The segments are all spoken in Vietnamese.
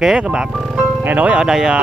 ké các bạn. Nghe nói ở đây à,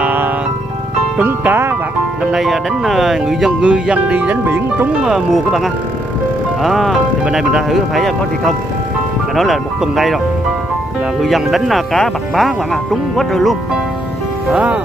trúng cá các bạn. Năm nay à, đánh à, người dân ngư dân đi đánh biển trúng à, mùa các bạn ạ à, thì bên đây mình ra thử phải có gì không. Nghe nói là một tuần đây rồi. Là ngư dân đánh à, cá bạc bá các bạn ạ trúng quá trời luôn. Đó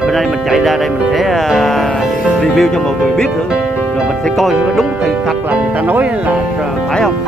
bên đây mình chạy ra đây mình sẽ à, review cho mọi người biết nữa rồi mình sẽ coi nó đúng thì thật là người ta nói là à, phải không?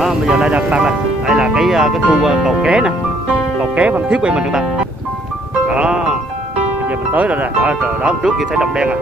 Đó, bây giờ đây là các bạn này. Đây là cái cái khu cầu ké nè cầu kéo phan thiết quay mình các bạn đó bây giờ mình tới rồi nè. Đó, trời đó trước kia thấy đồng đen à.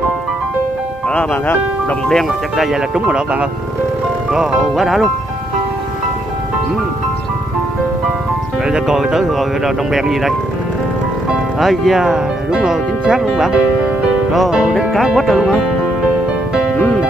Đó bạn thấy không? Đồng đen là chắc ra vậy là trúng rồi đó bạn ơi. Đó quá đã luôn. Ừ. để cho coi tới rồi đồng đen gì đây? Ơi da đúng rồi chính xác luôn bạn. Đó đánh cá quá trời luôn hả ừ.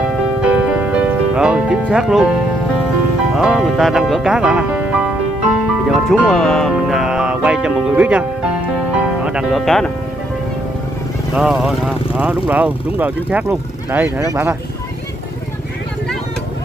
rồi chính xác luôn. Đó người ta đang gỡ cá bạn à. Bây giờ ờ, mình xuống mình quay cho mọi người biết nha. Đó, đang gỡ cá nè. Đó, đó, đó đúng rồi đúng rồi chính xác luôn. Đây nè các bạn ơi.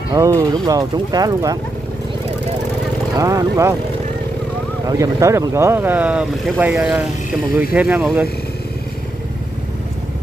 Ừ đúng rồi trúng cá luôn bạn. Đó đúng rồi. Rồi giờ mình tới rồi mình gỡ ờ, mình sẽ quay ờ, cho mọi người xem nha mọi người.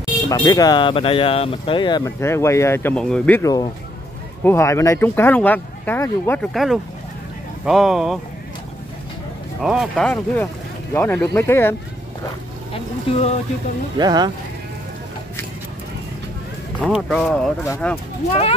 Các bạn biết ờ, bên đây mình tới mình sẽ quay cho mọi người biết rồi. Phú Hoài bên đây trúng cá luôn bạn. Cá nhiều quá trời cá luôn. Đó đó cá trong kia giỏ này được mấy ký em em cũng chưa chưa cân dạ hả đó trời ơi các bạn thấy không Dạ.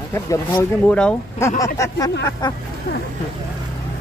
À, khách dùm thôi chứ mua đâu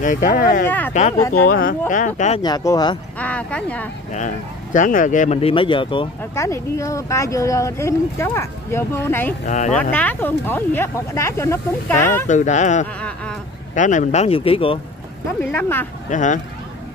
Này cá nha, cá của cô hả? mua. Cá cá nhà cô hả? à cá nhà Dạ. Sáng là ghe mình đi mấy giờ cô? Ờ, cá này đi ờ, ba giờ đêm cháu ạ giờ vô này À, bỏ dạ hả? đá thôi bỏ gì á bỏ cái đá cho nó cứng cá Cá từ đã hả? à à à Cá này mình bán nhiêu ký cô? Có 15 mà Dạ hả?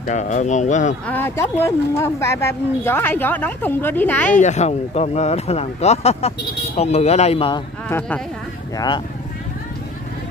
Trời ơi ngon quá không? à, cháu mua vài vài giỏ hai giỏ đóng thùng rồi đi này Dạ không, con ờ, đó làm có Con người ở đây mà à đây hả Dạ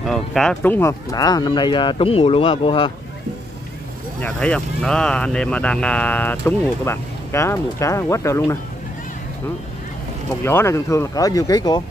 Ờ, cá trúng không? Đã, năm nay ờ, trúng mùa luôn á cô ha Nhà thấy không? Đó, anh em mà đang à, trúng mùa các bạn Cá, mùa cá quá trời luôn nè Đó. Một giỏ này thường thường là có nhiêu ký cô?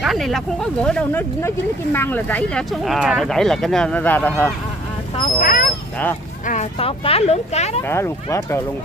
Cá này là không có gỡ đâu nó nó dính kim măng là rảy ra xuống À, ra. nó đẩy là cái nó, nó ra đó ha. à, à, to cá. Đã, à to cá lớn cá đó. Cá luôn, quá trời luôn.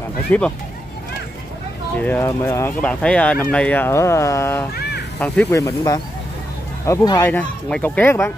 Bạn thấy tiếp không? Thì ờ, các bạn thấy ờ, năm nay ở ờ, Phan Thiết quê mình các bạn? Ở Phú Hai nè, ngoài cầu ké các bạn.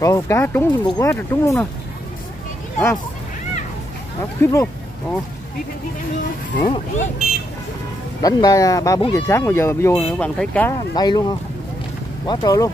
Rồi cá trúng một quá trúng luôn nè. Đó, đó khiếp luôn. Đó. Đánh ba ba bốn giờ sáng bây giờ vô các bạn thấy cá đây luôn không? Quá trời luôn.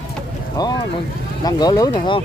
Đó, đang gỡ lưới này không?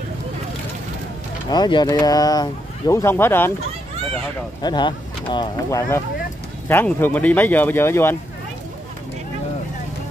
Đó, giờ này à, rủ xong hết rồi anh. Hết rồi, hết rồi. Hết hả? Ờ, các bạn thôi. Sáng thường mình đi mấy giờ bây giờ vô anh?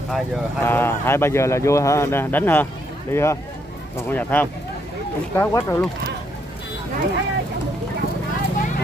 2 giờ, 2 giờ. À, hai ba giờ là vô ha, đánh ha, đi ha. Còn con nhà tham. Cũng cá quá trời luôn.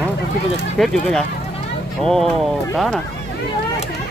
Đó, cái cái kết chưa cả nhà? Ồ, cá nè.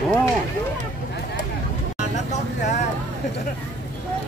Đó,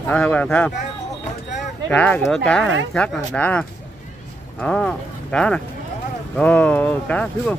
các bạn thấy không? Cá gỡ cá này, sát này, đã. Đó, cá nè. Ồ, cá thiếu không?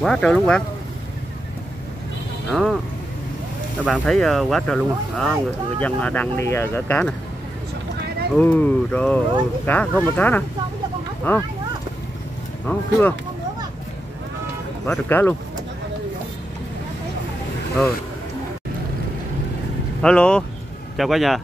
Quá trời luôn bạn. Đó các bạn thấy ờ, quá trời luôn đó người, người dân à, đang đi à, gỡ cá nè ừ trời ơi ừ, cá không mà cá nè đó đó thiếu không quá trời cá luôn hơn hello chào cả nhà.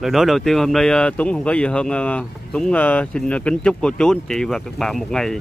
Lời nói đầu tiên hôm nay ờ, Tuấn không có gì hơn ờ, Tuấn ờ, xin kính chúc cô chú anh chị và các bạn một ngày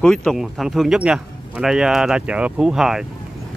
cuối tuần thân thương nhất nha. Ở đây ra chợ Phú Hải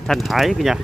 Thanh Hải cả nhà.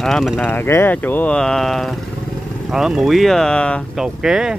À, mình ghé chỗ ở mũi cầu ké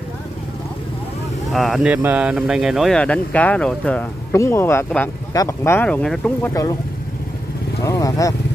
à, anh em năm nay nghe nói đánh cá rồi trúng và các bạn cá bạc má rồi nghe nó trúng quá trời luôn. Đó là thấy không?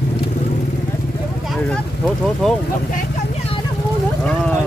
Thố thố thố. À,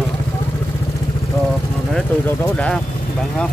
rồi nó từ đầu đó đã các bạn không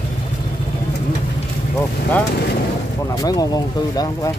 Ừ. rồi đó con nào nói ngon ngon tư đã không các bạn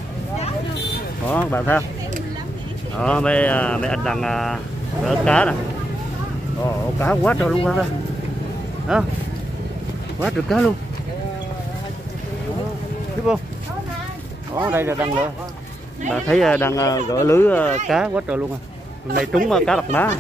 đó các bạn thấy đó mấy à, mấy anh đang à, gỡ cá nè. Ồ cá quá trời luôn đó đó quá trời cá luôn. Thấy không? Đó đây là đang lỡ bà thấy à, đang à, gỡ lưới à, cá quá trời luôn à hôm nay trúng à, cá bạc má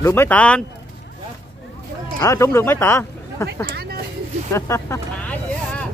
được mấy tạ anh? À, trúng được mấy tạ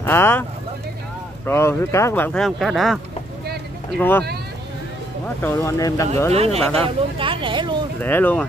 à rồi thứ cá các bạn thấy không? Cá đã. Không anh con không? Quá trời luôn anh em đang gỡ lưới các bạn thấy không luôn cá rẻ luôn. Rẻ luôn à.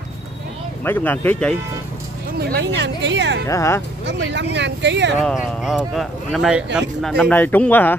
Mấy chục ngàn ký chị? Có mười mấy ngàn ký à. Dạ hả? Có 15 ngàn ký à. Ờ, ờ, năm nay năm, năm nay trúng quá hả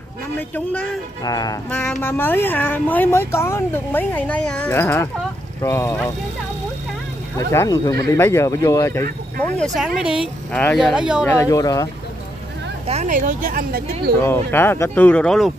chúng đó. À. Mà mà mới à mới mới có được mấy ngày nay à. Dạ hả? Rồi. Ngày sáng thường mình đi mấy giờ mới vô chị? 4 giờ sáng mới đi. À Giờ đã vô dạ là rồi. vô rồi hả? Cá này thôi chứ anh là chất lượng rồi cá cá tư rồi đó luôn.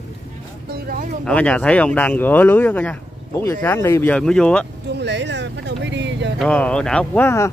Tươi rói luôn. Ở cả nhà thấy không đang gỡ lưới đó cả nhà. 4 giờ sáng đi bây giờ mới vô á. Chuông lễ là bắt đầu mới đi giờ đó. Ơi, đã quá ha.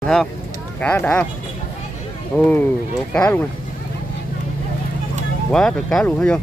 Thấy không? Cá đã không? Ừ, rổ cá luôn nè Quá trời cá luôn thấy chưa?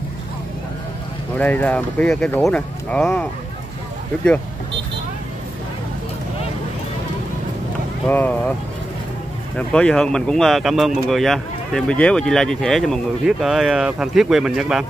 Ở đây là một cái cái rổ nè. Đó. Đúng chưa? ờ, làm có gì hơn mình cũng ờ, cảm ơn mọi người nha. Tìm video và chị La chia sẻ cho mọi người biết ở Phan Thiết quê mình nha các bạn.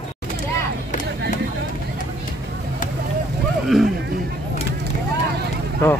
Rồi,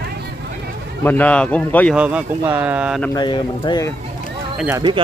mình cũng không có gì hơn á, cũng năm nay mình thấy cái nhà biết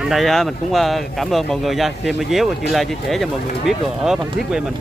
hôm nay à, mình cũng à, cảm ơn mọi người nha. Xem video và chị La chia sẻ cho mọi người biết rồi ở Phan Thiết quê mình.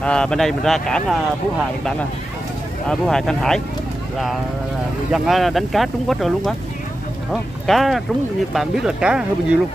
À, bên đây mình ra cảng à, Phú Hải các bạn à, à Phú Hải Thanh Hải. Là, là người dân đánh cá trúng quá trời luôn á. Đó, cá trúng như bạn biết là cá hơi bao nhiêu luôn.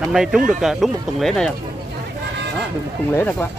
Năm nay trúng được đúng một tuần lễ này à. Đó, được một tuần lễ này các bạn.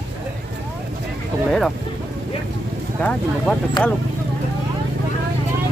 Tuần lễ rồi. Cá gì mà quá trời cá luôn.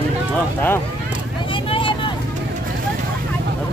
Ừ, đó, Đó,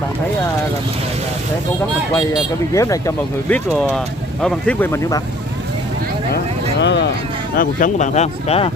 các bạn thấy ờ, là mình ờ, sẽ cố gắng mình quay ờ, cái video này cho mọi người biết rồi ở bằng thiết quê mình các bạn. Đó, đó, đó, cuộc sống của bạn thấy không? Cá.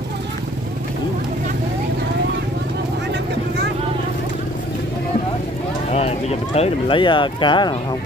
Rồi, bây giờ mình tới thì mình lấy cá nào không?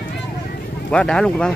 Quá đã luôn các bạn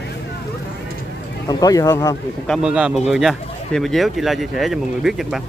không có gì hơn không? Thì cũng cảm ơn à, mọi người nha. Thì mình video chị la chia sẻ cho mọi người biết nha các bạn.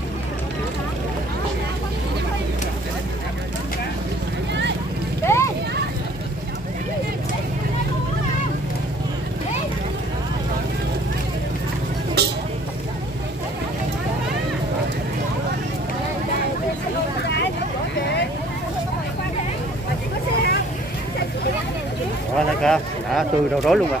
Đó, thấy cá đã tươi đầu rối luôn rồi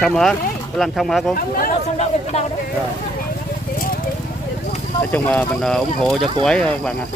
xong hả? Có làm xong hả cô? Rồi. Nói chung là mình ờ, ủng hộ cho cô ấy các bạn ạ.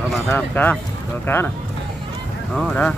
Các bạn thấy không cá. Rồi cá nè. Đó đó.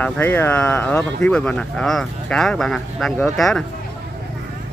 Bạn thấy ờ, ở phần phía bên mình nè. Đó cá các bạn à đang gỡ cá nè.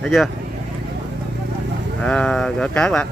Thấy chưa? À, gỡ cá các bạn.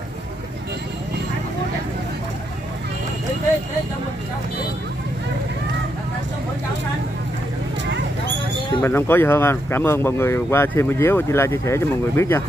Thì mình không có gì hơn anh. Cảm ơn mọi người qua xem video và chị la chia sẻ cho mọi người biết nha.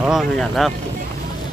Đó nhà đâu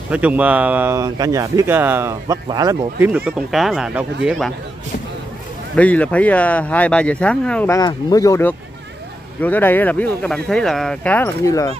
nói chung ờ, cả nhà biết ờ, vất vả lắm bộ kiếm được cái con cá là đâu phải dễ các bạn. Đi là phải ờ, hai ba giờ sáng các bạn à, mới vô được. Vô tới đây là biết các bạn thấy là cá là coi như là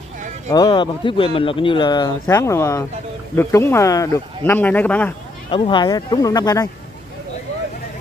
ở bằng thiết quê mình là coi như là sáng là mà được trúng được 5 ngày nay các bạn à. Ở Phú Hoài trúng được 5 ngày nay.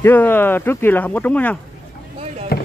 Chứ trước kia là không có trúng đó nha.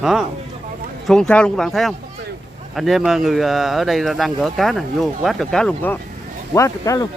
Đó. Xôn xao luôn các bạn thấy không? Anh em người ở đây là đang gỡ cá nè vô quá trời cá luôn có quá trời cá luôn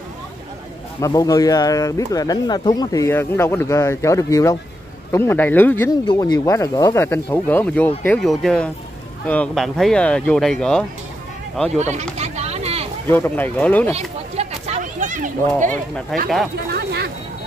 mà mọi người à, biết là đánh thúng thì à, cũng đâu có được à, chở được nhiều đâu. Trúng mà đầy lưới dính vô nhiều quá là gỡ là tranh thủ gỡ mà vô kéo vô chứ ờ, các bạn thấy vô đây gỡ. Đó vô trong vô trong này gỡ lưới nè. Rồi mà thấy cá.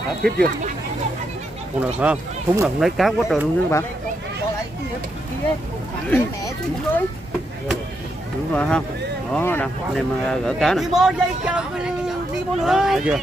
đã khiếp chưa? Con nào không thúng nào không lấy cá quá trời luôn nha các bạn. Đúng rồi không đó nè anh em gỡ cá nè đi đó, nữa thấy chưa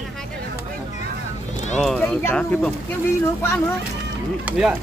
ôi, cá khiếp không kêu đi nữa qua nữa Ừ, Đi ạ.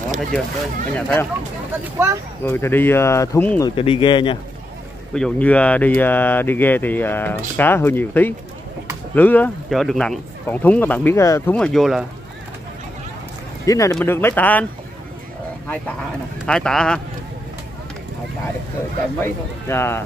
đó thấy chưa? Đây, cả nhà thấy không? Ta đi qua. Người thì đi ờ, thúng người thì đi ghe nha. Ví dụ như ờ, đi ờ, đi ghe thì cá hơi nhiều tí. Lưới á, chở được nặng. Còn thúng các bạn biết thúng là vô là chuyến này mình được mấy tạ anh? Hai tạ nè. hai tạ hả? Hai tạ được chạy mấy thôi. dạ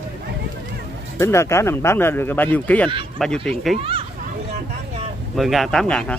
tính ra cá này mình bán ra được bao nhiêu ký anh? Bao nhiêu tiền ký? 10 ngàn 8 ngàn hả?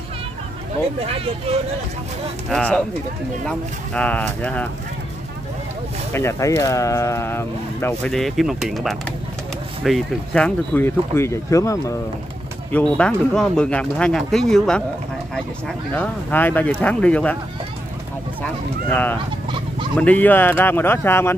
À, Sớm thì được 15 đấy. à dạ ha. Cả nhà thấy ờ, đâu phải để kiếm đồng tiền các bạn. Đi từ sáng tới khuya thức khuya dậy sớm á mà vô bán được có 10 ngàn 12 ngàn ký nhiêu các bạn? Ờ, hai hai giờ sáng đi. đó hai ba giờ sáng đi các bạn. Hai giờ sáng đi. à, mình đi ờ, ra ngoài đó sao anh?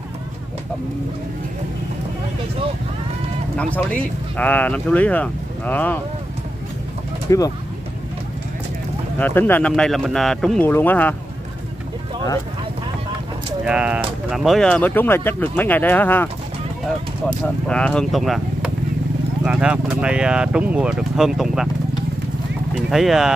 Tầm năm sáu lý. à năm số lý ha. Đó. Khiếp không? À, tính ra năm nay là mình à, trúng mùa luôn á ha. Đó. dạ là mới ờ, mới trúng là chắc được mấy ngày đây hả ha. Ờ, còn hơn. còn à, hơn tuần là bạn thấy không? Năm nay à, trúng mùa được hơn tuần bạn nhìn thấy à,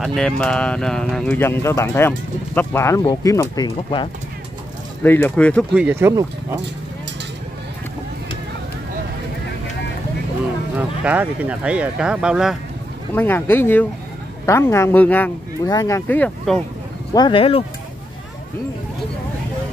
anh em à, ngư dân các bạn thấy không? Vất vả lắm bộ kiếm đồng tiền vất vả. Đi là khuya thức khuya về sớm luôn. Đó à, cá thì cái nhà thấy à, cá bao la có mấy ngàn ký nhiêu 8 ngàn 10 ngàn 12 ngàn ký à trời quá rẻ luôn ừ.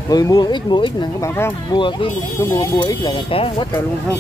người mua ít mua ít nè các bạn thấy không mua cứ, cứ mua mua ít là cá quá trời luôn không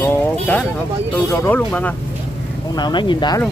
Ồ, cá này không từ rò rối luôn bạn à con nào nãy nhìn đã luôn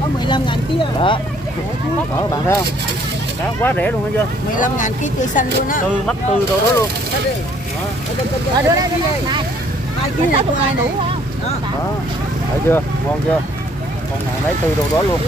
có 15 ngàn ký à đó đó bạn thấy không cá quá rẻ luôn thấy chưa 15 ngàn ký tươi xanh luôn á từ mắt từ rò rối luôn à, đưa đây đưa đây hai ký là của ai đủ đó đó. Thấy chưa? Ngon chưa? Con nào nãy từ rò rối luôn.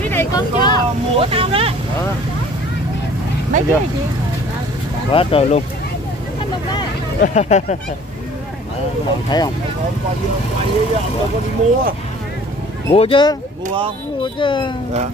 Cái này con chưa? Của tao đó. Đó. Mấy chưa? này chị? Quá trời luôn. Đó. Đó, các bạn thấy không? Mua. mua chứ. Mua không? mua chứ. Dạ.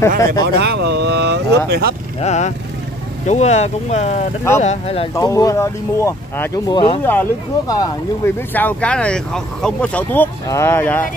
Cá này bỏ đá vào ờ, ướp về hấp. đó hả chú ờ, cũng ờ, đánh lưới Không, hả hay là chú mua ờ, đi mua. à chú mua Lưới hả lưới cước à, nhưng vì biết sao cá này không, không có sợ thuốc. à dạ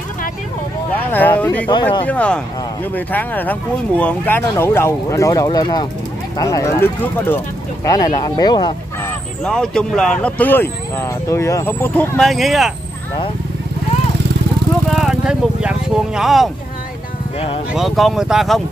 Cá À, này tiếng đi tới có mấy tiếng à. À. Nhưng vì tháng này tháng cuối mùa con cá nó nổi đầu. nó nổi đầu lên ha tháng này là, lưới cước có được. cá này là ăn béo ha Nói chung là nó tươi, à tươi ha không có thuốc mê nhí à. đó Lưới cước đó anh thấy một dạng xuồng nhỏ không? dạ? Vợ con người ta không?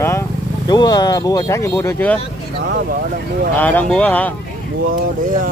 đó chú ờ, mua sáng giờ mua được chưa Đó, vợ đang mua. à đang mua hả? Mua để ờ,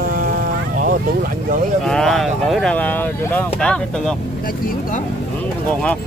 ở tủ lạnh gửi ở à gửi ra vào chỗ đó cá cái từ không? Cả chiều có. Ừ, ngon không?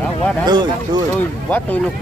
Đó quá đã Tươi, tươi. quá tươi luôn.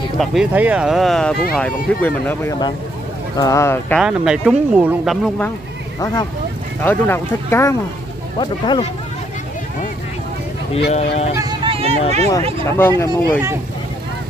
Thì các bạn biết thấy ở Phú Hoài bằng thiết quê mình ở giờ bạn à, cá năm nay trúng mùa luôn đậm luôn bạn. Đó không? Ở chỗ nào cũng thích cá mà. Quá trời cá luôn. Đó. thì ờ, mình ờ, cũng cảm ơn mọi người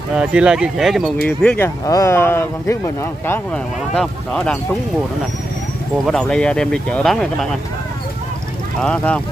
uh, chia like chia sẻ cho mọi người biết nha. Ở Phan Thiết mình đó, cá này bạn thấy không? Đó đang trúng mùa nữa nè. Mùa bắt đầu đây đem đi chợ bán này các bạn này đó thấy không?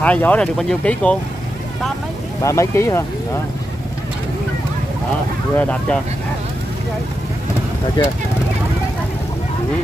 Hai giỏ này được bao nhiêu ký cô? Ba mấy ký. Ba mấy ký hả? Đó. Đó vừa đạt chưa đạt chưa? Ừ.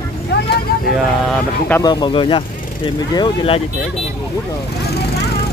thì à, mình cũng cảm ơn mọi người nha. Thì mình kéo chị like chia sẻ cho mọi người biết rồi.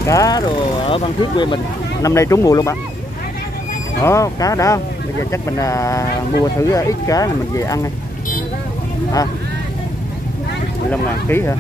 Cá đồ ở Phan Thiết quê mình năm nay trúng mùa luôn bạn đó cá đó, bây giờ chắc mình à, mua thử à, ít cá là mình về ăn này, à. 15 ngàn ký hả?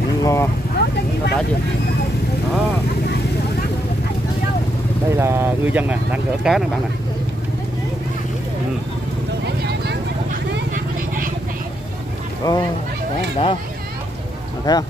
Ừ, ngon. Nó đã chưa? Đó. Đây là ngư dân nè đang gỡ cá nè bạn nè. Ừ. Ồ, đó, đó. Thấy không?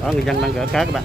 Đó người dân đang gỡ cá các bạn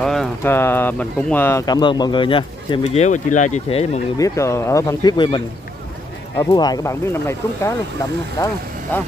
Đó, à, mình cũng ờ, cảm ơn mọi người nha. Xem video và chia like chia sẻ cho mọi người biết rồi ở Phan Thiết quê mình. Ở Phú Hải các bạn biết năm nay trúng cá luôn đậm luôn đó đó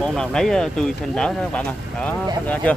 con nào nấy tươi xanh đá đó các bạn à. Đó thấy ra chưa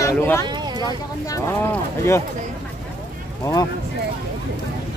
trời luôn á? Đó thấy chưa? Ngon không?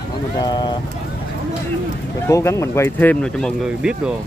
Đó, mình à, cố gắng mình quay thêm rồi cho mọi người biết đồ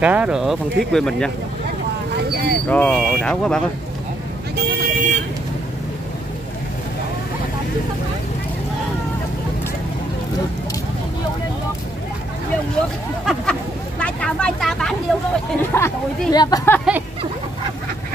cá rồi ở Phan Thiết quê mình nha. Rồi đã quá bạn ơi. Vai tà vai tà bán nhiều rồi. Tôi đi. Đẹp ơi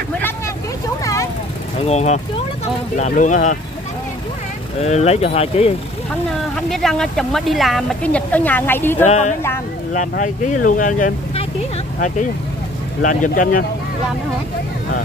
15 ngàn ký chú nè. Ở ngon ha Chú nó con làm luôn á ha 15 ngàn chú nè. Ờ, lấy cho hai ký đi. Hắn ờ, hắn biết rằng ờ, chồng mới đi làm mà chủ nhật ở nhà ngày đi thôi Ờ, còn mới làm làm hai ký luôn anh em 2 ký hả? hai ký làm giùm cho anh nha làm hả à,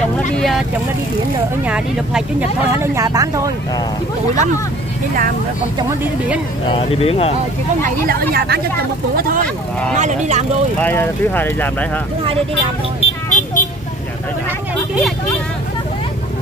chồng nó đi ờ, chồng nó đi biển rồi ở nhà đi được ngày chủ nhật thôi hắn ở nhà bán thôi. À, tuổi lắm đi làm còn chồng nó đi biển. À, đi biển ha ờ, chỉ có ngày đi là ở nhà bán cho chồng một bữa thôi. À. mai là đi làm rồi. Mai à, thứ hai đi làm đấy ha thứ hai đi đi làm rồi thấy đã. 15 ngàn ký hả chú?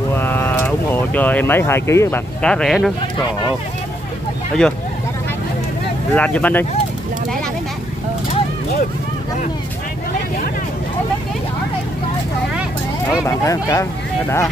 Wow, ủng hộ cho em ấy hai ký bạn. Cá rẻ nữa. Trời ơi. Thấy chưa? Làm giùm anh đi. Mẹ làm đi mẹ đó các bạn thấy không? cá nó đã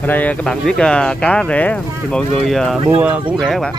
ở đây các bạn biết à, cá rẻ thì mọi người à, mua cũng rẻ các bạn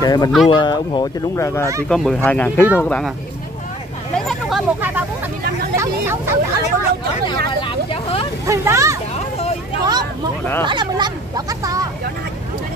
Kệ mình mua à, ủng hộ chứ đúng ra à, chỉ có 12 ngàn ký thôi các bạn à Lấy hết luôn thôi 1 2 3 4 5 6 6 6 6 6 luôn luôn chỗ. Thì đó. Một Đó. là là 15, chỗ cá to.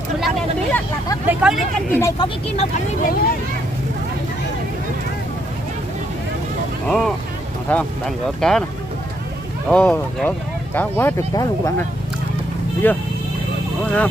15 ngàn ký là là coi cái canh gì này, có cái kim không phải nguyên đó bạn thấy không đang gỡ cá nè. Ô gỡ cá quá trời cá luôn các bạn nè. Thấy chưa? Đó thấy không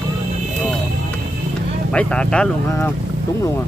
mấy tạ cá luôn thấy không trúng luôn à.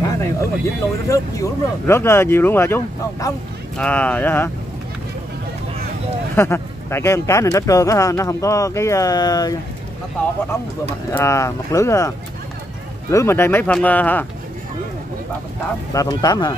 Cá này ở ngoài dính lôi nó rớt nhiều lắm rồi. Rất là nhiều luôn mà chú. Không đông à vậy hả? Tại cái con cá này nó trơn á ha nó không có cái ờ, nó to có đóng vừa mặt. à, mặt lưới ha. Lưới mình đây mấy phần ờ, hả? Ba phần tám. Ba phần tám hả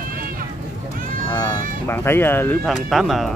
à các bạn thấy ờ, lưới phần tám mà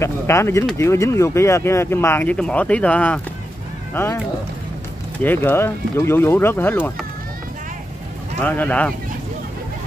cá, cá nó dính chỉ có dính vô cái cái cái màng với cái mỏ tí thôi ha. Đó. Dễ gỡ vụ vụ vụ rớt hết luôn à. Đó, đã. Không?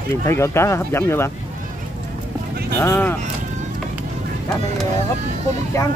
nhìn thấy gỡ cá hấp dẫn vậy bạn. Đó. Cá này hấp con trắng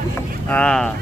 à.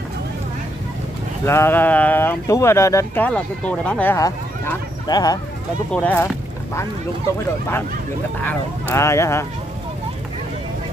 Là à, ông tú đánh cá là cái cô này bán đây hả? Hả để hả? Đây của cô đây hả bán lung tung hết rồi bán đường cái tạ rồi. À vậy hả?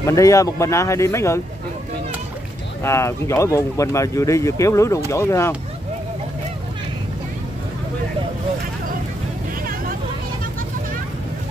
Mình đi à, một mình à, hay đi mấy người? À cũng giỏi bộ một mình mà vừa đi vừa kéo lưới đồ giỏi phải không?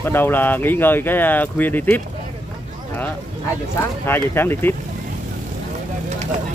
Bắt đầu là nghỉ ngơi cái à, khuya đi tiếp. Đó. Hai giờ sáng. 2 giờ sáng đi tiếp.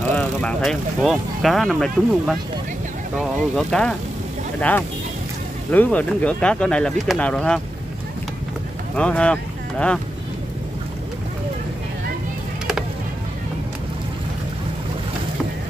Đó, các bạn thấy không? Ủa, cá năm nay trúng luôn ba. Trời ơi gỡ cá. Đã không lưới vào đến gỡ cá, cỡ này là biết cái nào rồi ha đó, thấy không? Đã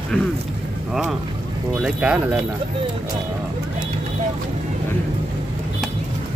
đó, cô lấy cá này lên nè. Ờ.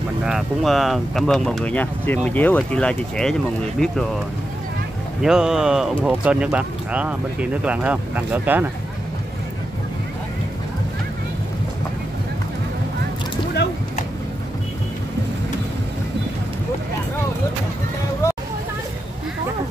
Mình à, cũng ờ, cảm ơn mọi người nha. Xem video và chia like chia sẻ cho mọi người biết rồi. Nhớ ủng hộ kênh nha các bạn. Đó, bên kia nữa các bạn thấy không? Đang gỡ cá nè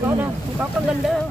có đâu có con linh đâu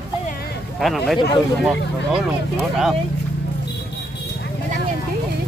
cá nào lấy từ từ luôn không? Nói luôn đó đã. Không 15 ngàn ký gì?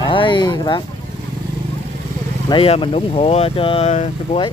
đây các bạn. Đây à, mình ủng hộ cho, cho cô ấy.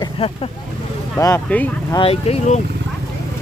3 kg 2 kg luôn.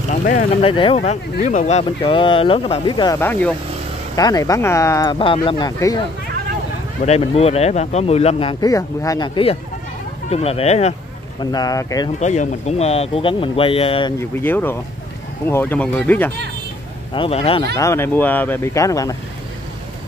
Bạn bé năm nay rẻ các bạn. Nếu mà qua bên chợ lớn các bạn biết à, bán nhiêu không? Cá này bán à, 35 ngàn ký á. Mà đây mình mua rẻ bạn. Có 15 ngàn ký à, 12 ngàn ký à. Nói chung là rẻ ha. Mình à, kệ không có giờ mình cũng à, cố gắng mình quay à, nhiều video rồi ủng hộ cho mọi người biết nha. Đó các bạn thấy nè? Đó bên này mua à, bị cá các bạn này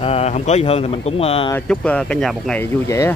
à, không có gì hơn thì mình cũng à, chúc à, cả nhà một ngày vui vẻ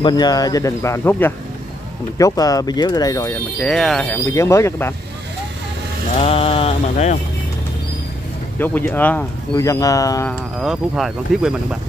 bên gia đình và hạnh phúc nha. Mình chốt video tới đây rồi mình sẽ hẹn video mới nha các bạn. Đó bạn thấy không? Chốt video à, người dân ở phú hoài phan thiết quê mình các bạn.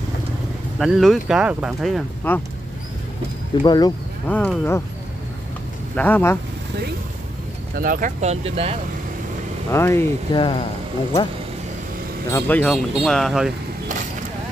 Đánh lưới cá rồi các bạn thấy không tuyệt vời luôn. Đó, đó. đã không hả? Thằng nào khắc tên trên đá ôi cha ngon quá. Hôm không có gì hơn mình cũng uh, thôi.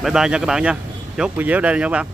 Bye bye nha các bạn nha. Chốt video đây nha các bạn.